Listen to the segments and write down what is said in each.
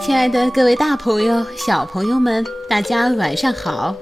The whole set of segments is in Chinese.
亲爱的各位大朋友、小朋友们，大家晚上好！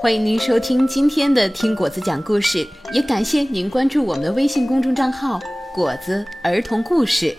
欢迎您收听今天的听果子讲故事，也感谢您关注我们的微信公众账号“果子儿童故事”。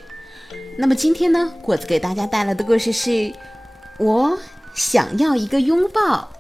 那么今天呢，果子给大家带来的故事是《我想要一个拥抱》，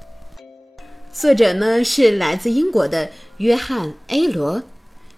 作者呢是来自英国的约翰 ·A 罗，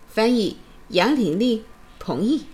翻译杨玲玲、彭毅。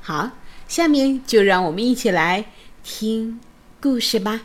好，下面就让我们一起来听故事吧。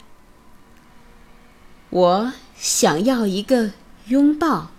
我想要一个拥抱。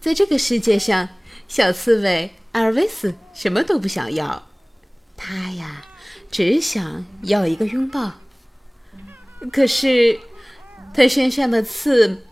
在这个世界上，小刺猬阿尔维斯什么都不想要，他呀，只想要一个拥抱。可是，他身上的刺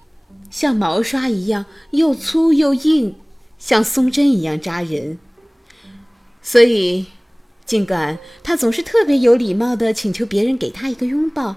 像毛刷一样又粗又硬，像松针一样扎人。所以，尽管他总是特别有礼貌的请求别人给他一个拥抱，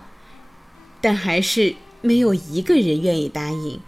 但还是没有一个人愿意答应。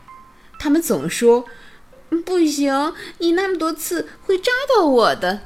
他们总说：“不行，你那么多刺会扎到我的。”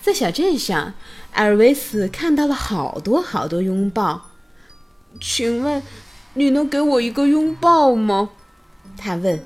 在小镇上，艾尔维斯看到了好多好多拥抱。请问，你能给我一个拥抱吗？他问。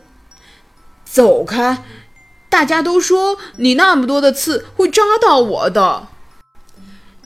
走开。大家都说你那么多的刺会扎到我的。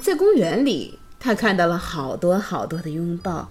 在公园里，他看到了好多好多的拥抱。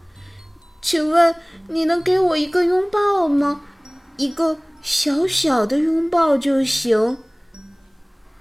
请问你能给我一个拥抱吗？一个小小的拥抱就行。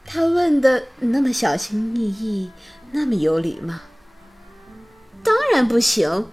他问的那么小心翼翼，那么有礼貌。当然不行。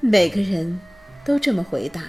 每个人都这么回答。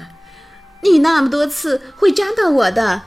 你那么多刺会扎到我的。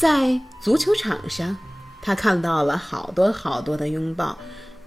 在足球场上，他看到了好多好多的拥抱。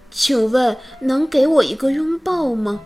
请问能给我一个拥抱吗？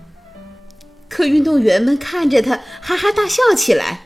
可运动员们看着他，哈哈大笑起来。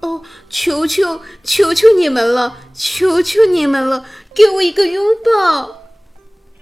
哦，求求求求你们了，求求你们了，给我一个拥抱！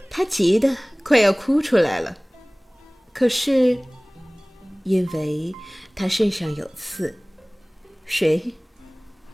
他急得快要哭出来了。可是，因为他身上有刺，谁？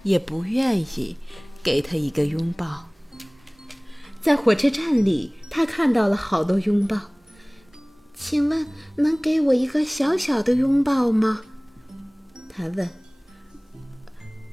也不愿意给他一个拥抱。在火车站里，他看到了好多拥抱。请问能给我一个小小的拥抱吗？他问。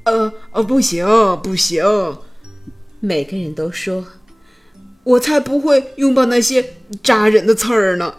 呃呃，不行不行，每个人都说。我才不会拥抱那些扎人的刺儿呢。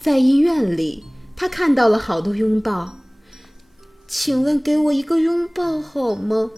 在医院里，他看到了好多拥抱。请问给我一个拥抱好吗？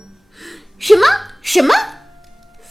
什么什么？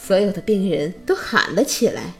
所有的病人都喊了起来：“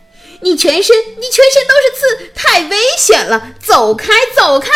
你全身，你全身都是刺，太危险了！走开，走开！”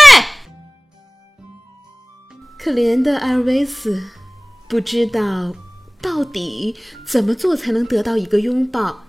可怜的艾尔维斯不知道到底怎么做才能得到一个拥抱。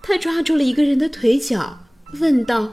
他抓住了一个人的腿脚，问道。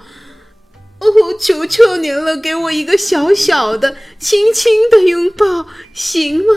哦，求求您了，给我一个小小的、轻轻的拥抱，行吗？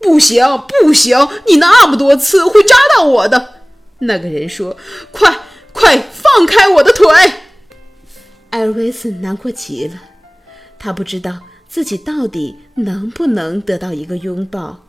不行，不行，你那么多刺会扎到我的。那个人说：“快，快放开我的腿！”艾尔维斯难过极了，他不知道自己到底能不能得到一个拥抱。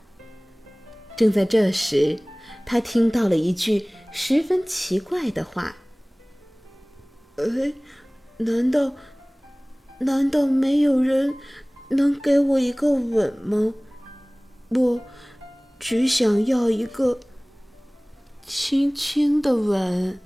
正在这时，他听到了一句十分奇怪的话。哎，难道难道没有人能给我一个吻吗？我只想要一个轻轻的吻。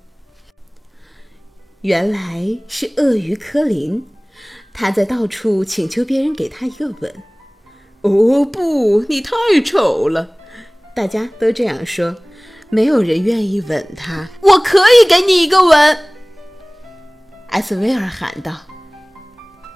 原来是鳄鱼科林，他在到处请求别人给他一个吻。哦不，你太丑了！大家都这样说，没有人愿意吻他。我可以给你一个吻。艾斯威尔喊道：“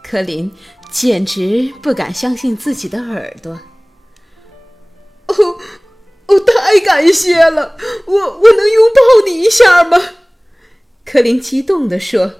科林简直不敢相信自己的耳朵。哦，哦，太感谢了！我我能拥抱你一下吗？”科林激动地说。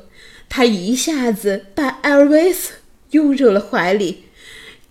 他一下子把艾尔维斯拥入了怀里，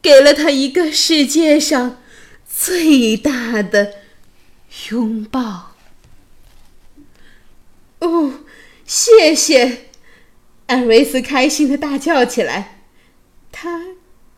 给了他一个世界上最大的拥抱。哦，谢谢。艾维斯开心的大叫起来，他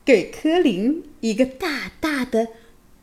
给柯林一个大大的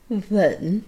吻。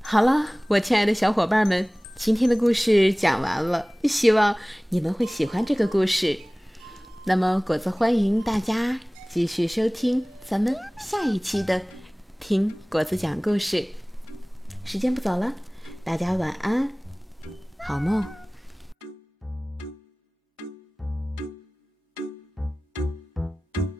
好了，我亲爱的小伙伴们，今天的故事讲完了，希望你们会喜欢这个故事。那么，果子欢迎大家继续收听咱们下一期的《听果子讲故事》。时间不早了，大家晚安，好梦。